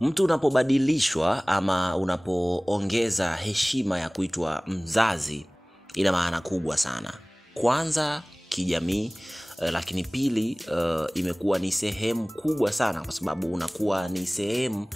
Mtu unapobadilishwa ama unapoongeza heshima ya kuitwa mzazi, ina maana kubwa sana. Kwanza kijamii, uh, lakini pili, uh, imekuwa ni sehemu kubwa sana, kwa sababu unakuwa ni sehemu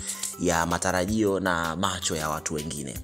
ya matarajio na macho ya watu wengine.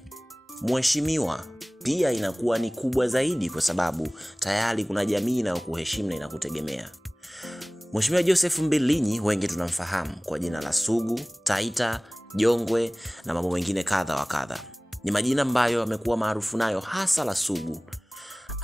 Mheshimiwa pia inakuwa ni kubwa zaidi, kwa sababu tayari kuna jamii inayokuheshimu na inakutegemea. Mheshimiwa Joseph Mbilinyi wengi tunamfahamu kwa jina la Sugu, Taita, Jongwe na mambo mengine kadha wa kadha. Ni majina ambayo amekuwa maarufu nayo, hasa la Sugu.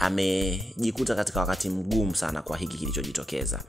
Amejikuta katika wakati mgumu sana kwa hiki kilichojitokeza.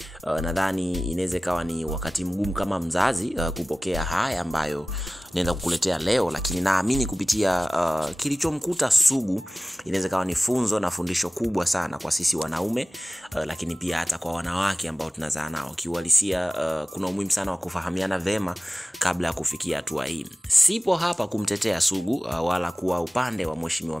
Uh, nadhani inaweza ikawa ni wakati mgumu kama mzazi uh, kupokea haya ambayo naenda kukuletea leo, lakini naamini kupitia uh, kilichomkuta Sugu inaweza ikawa ni funzo na fundisho kubwa sana kwa sisi wanaume uh, lakini pia hata kwa wanawake ambao tunazaa nao. Kiuhalisia uh, kuna umuhimu sana wa kufahamiana vema kabla ya kufikia hatua hii. Sipo hapa kumtetea Sugu uh, wala kuwa upande wa Mheshimiwa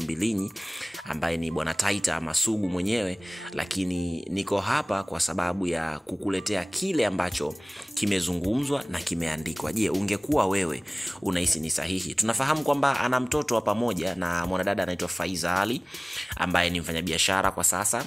Mbilinyi ambaye ni bwana ama Sugu mwenyewe, lakini niko hapa kwa sababu ya kukuletea kile ambacho kimezungumzwa na kimeandikwa. Je, ungekuwa wewe unahisi ni sahihi? Tunafahamu kwamba ana mtoto wa pamoja na mwanadada anaitwa Faiza Ali ambaye ni mfanyabiashara kwa sasa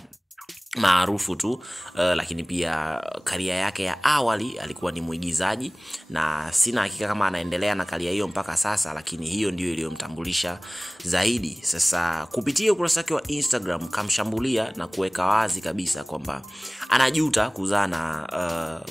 maarufu tu uh, lakini pia karia yake ya awali alikuwa ni mwigizaji, na sina hakika kama anaendelea na karia hiyo mpaka sasa, lakini hiyo ndio iliyomtambulisha zaidi. Sasa kupitia ukurasa wake wa Instagram kamshambulia na kuweka wazi kabisa kwamba anajuta kuzaa na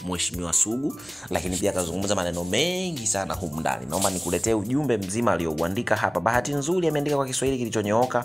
uh, mheshimiwa Sugu, lakini pia akazungumza maneno mengi sana humu ndani. Naomba nikuletee ujumbe mzima aliouandika hapa. Bahati nzuri ameandika kwa Kiswahili kilichonyooka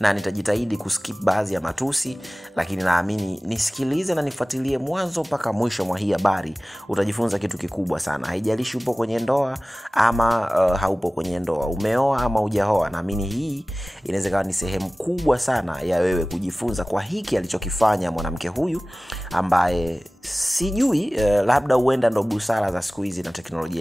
na nitajitahidi kuskip baadhi ya matusi, lakini naamini nisikilize na nifuatilie mwanzo mpaka mwisho mwa hii habari, utajifunza kitu kikubwa sana. Haijalishi upo kwenye ndoa ama uh, haupo kwenye ndoa, umeoa ama ujaoa naamini hii inaweza ikawa ni sehemu kubwa sana ya wewe kujifunza kwa hiki alichokifanya mwanamke huyu ambaye sijui uh, labda huenda ndo busara za siku hizi na teknolojia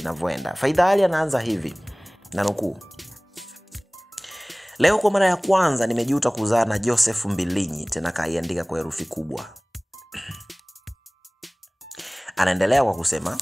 inavyoenda. faidhali anaanza hivi. Na nukuu Leo kwa mara ya kwanza nimejuta kuzaa na Joseph Mbilinyi, tena kaiandika kwa herufi kubwa. Anaendelea kwa kusema,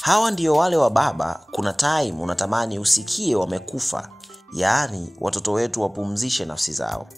hawa ndio wale wa baba, kuna time unatamani usikie wamekufa, yaani watoto wetu wapumzishe nafsi zao.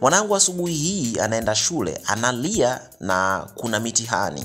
Mwanangu asubuhi hii anaenda shule, analia na kuna mitihani.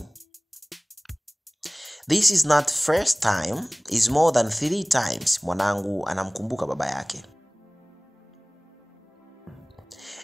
This is not first time, is more than three times. Mwanangu anamkumbuka baba yake.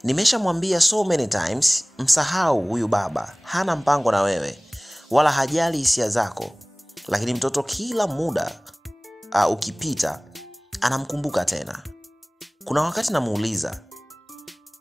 Nimeshamwambia so many times, msahau huyu baba, hana mpango na wewe wala hajali hisia zako, lakini mtoto kila muda uh, ukipita anamkumbuka tena. Kuna wakati namuuliza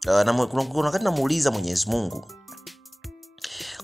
uh, na, kuna, kuna wakati namuuliza Mwenyezi Mungu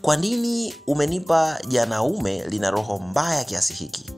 kwa nini umenipa janaume lina roho mbaya kiasi hiki,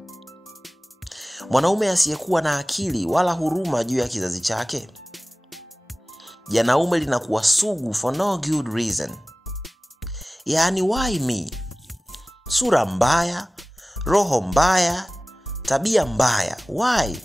mwanaume asiyekuwa na akili wala huruma juu ya kizazi chake? Janaume linakuwa sugu for no good reason, yaani why me? Sura mbaya, roho mbaya, tabia mbaya, why?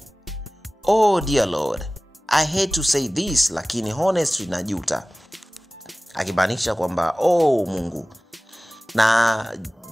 Oh dear Lord, I hate to say this, lakini honestly najuta, akimaanisha kwamba oh Mungu na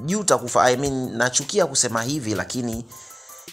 juta kufa I mean, nachukia kusema hivi lakini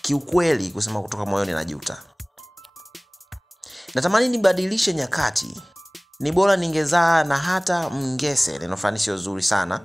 kiukweli kusema kutoka moyoni na juta. Natamani nibadilishe nyakati, ni bora ningezaa na hata mngese, neno fulani sio zuri sana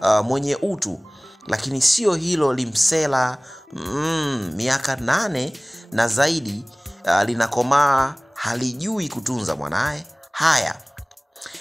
uh, mwenye utu, lakini sio hilo limsela mm, miaka nane na zaidi uh, linakomaa halijui kutunza mwanaye. Haya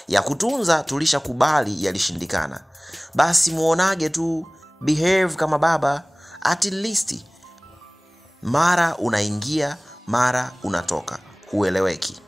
ya kutunza tulishakubali yalishindikana basi muonage tu behave kama baba at least. Mara unaingia mara unatoka, hueleweki.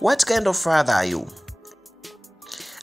What kind of father are you?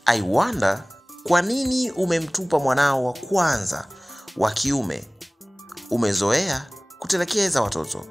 I wonder, kwa nini umemtupa mwanao wa kwanza wa kiume? Umezoea kutelekeza watoto.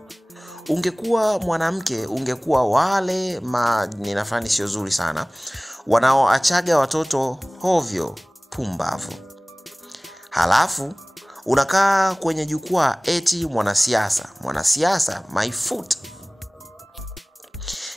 Ungekuwa mwanamke, ungekuwa wale ma ninafani sio zuri sana, wanaoachaga watoto hovyo pumbavu. Halafu unakaa kwenye jukwaa eti mwanasiasa, mwanasiasa, my foot.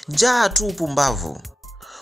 Njaa tu pumbavu.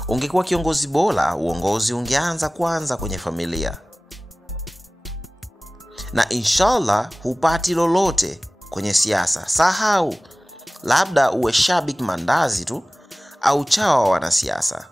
Ungekuwa kiongozi bora, uongozi ungeanza kwanza kwenye familia. na inshallah hupati lolote kwenye siasa. Sahau, labda uwe shabiki mandazi tu au chawa wa wanasiasa.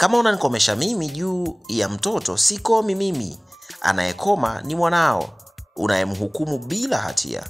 Kama unanikomesha mimi juu ya mtoto, sikomi mimi. Anayekoma ni mwanao unayemhukumu bila hatia.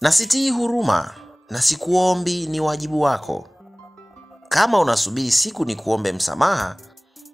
Na sitii huruma na sikuombi, ni wajibu wako. Kama unasubiri siku ni kuombe msamaha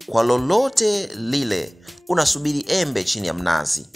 kwa lolote lile, unasubiri embe chini ya mnazi.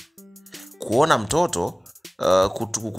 Kuona mtoto uh, kutu,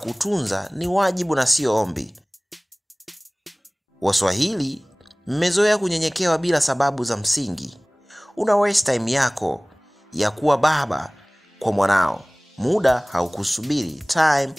kutunza ni wajibu na sio ombi. Waswahili mmezoea kunyenyekewa bila sababu za msingi. Una waste time yako ya kuwa baba kwa mwanao. Muda haukusubiri. Time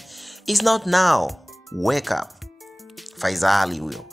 is not now. Wake up. Faiza Ali huyo.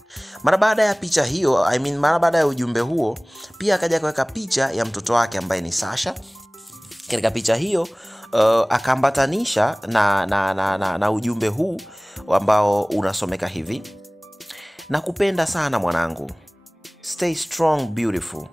Mara baada ya picha hiyo, I mean, mara baada ya ujumbe huo, pia akaja kuweka picha ya mtoto wake ambaye ni Sasha. Katika picha hiyo uh, akaambatanisha na, na, na, na, na ujumbe huu ambao unasomeka hivi: nakupenda sana mwanangu, stay strong beautiful,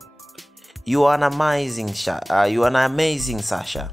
you are an amazing, uh, you are an amazing Sasha.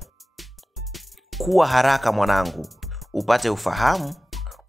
Kuwa haraka mwanangu, upate ufahamu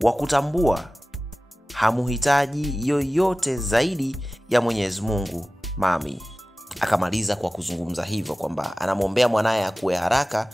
wa kutambua hamuhitaji yoyote zaidi ya Mwenyezi Mungu mami. Akamaliza kwa kuzungumza hivyo kwamba anamwombea mwanaye akuwe haraka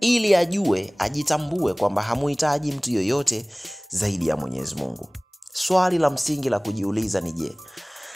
ili ajue, ajitambue kwamba hamuhitaji mtu yoyote zaidi ya Mwenyezi Mungu. Swali la msingi la kujiuliza ni je,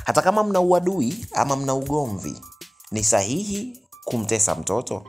hata kama mna uadui ama mna ugomvi, ni sahihi kumtesa mtoto?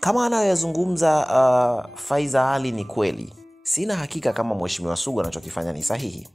Kama anayoyazungumza uh, Faiza Ali ni kweli, sina hakika kama Mheshimiwa Sugu anachokifanya ni sahihi.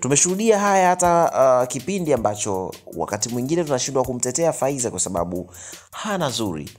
Tumeshuhudia haya hata uh, kipindi ambacho wakati mwingine tunashindwa kumtetea Faiza kwa sababu hana zuri.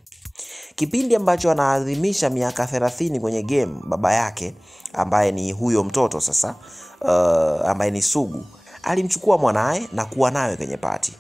Kipindi ambacho anaadhimisha miaka 30 kwenye game, baba yake ambaye ni huyo mtoto sasa, uh, ambaye ni Sugu alimchukua mwanaye na kuwa nawe kwenye pati,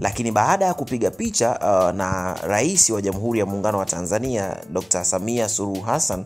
lakini baada ya kupiga picha uh, na Rais wa Jamhuri ya Muungano wa Tanzania Dr. Samia Suluhu Hassan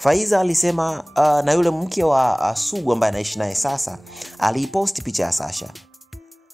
Faiza alisema uh, na yule mke wa uh, Sugu ambaye anaishi naye sasa aliiposti picha ya Sasha,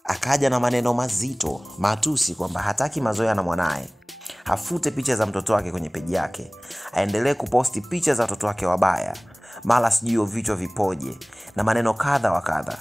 akaja na maneno mazito matusi kwamba hataki mazoea na mwanaye, afute picha za mtoto wake kwenye peji yake, aendelee kuposti picha za watoto wake wabaya, mala sijui vichwa vipoje. Na maneno kadha wa kadha.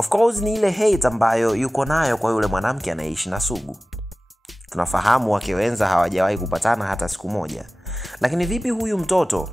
Of course ni ile hate ambayo yuko nayo kwa yule mwanamke anayeishi na Sugu. Tunafahamu wake wenza hawajawahi kupatana hata siku moja, lakini vipi huyu mtoto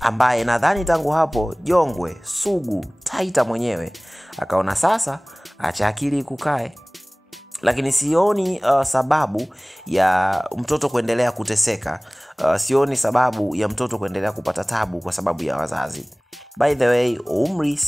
ambaye nadhani tangu hapo Jongwe Sugu Taita mwenyewe akaona sasa acha akili kukae, lakini sioni uh, sababu ya mtoto kuendelea kuteseka. Uh, sioni sababu ya mtoto kuendelea kupata tabu kwa sababu ya wazazi. By the way, umri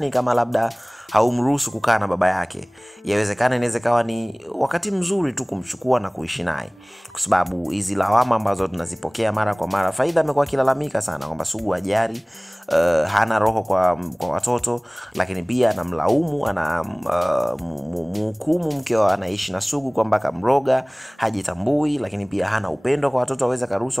kama labda haumruhusu kukaa na baba yake. Yawezekana inaweza kawa ni wakati mzuri tu kumchukua na kuishi naye, kwa sababu hizi lawama ambazo tunazipokea mara kwa mara, Faida amekuwa akilalamika sana kwamba Sugu ajari uh, hana roho kwa, kwa watoto, lakini pia anamlaumu ana uh, mhukumu mke anaishi na Sugu kwamba kamroga, hajitambui, lakini pia hana upendo kwa watoto, aweze karuhusu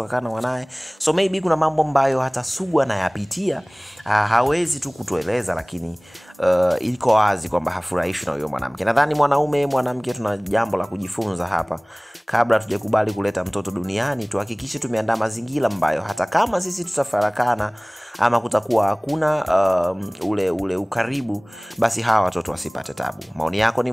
akakaa na mwanaye. So maybe kuna mambo ambayo hata Sugu anayapitia, uh, hawezi tu kutueleza, lakini uh, iko wazi kwamba hafurahishwi na huyo mwanamke. Nadhani mwanaume, mwanamke, tuna jambo la kujifunza hapa. Kabla tujakubali kuleta mtoto duniani, tuhakikishe tumeandaa mazingira ambayo hata kama sisi tutafarakana ama kutakuwa hakuna um, ule ule ukaribu, basi hawa watoto wasipate tabu. Maoni yako ni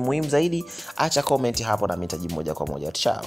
muhimu zaidi, acha comment hapo na mitaji moja kwa moja. Chao.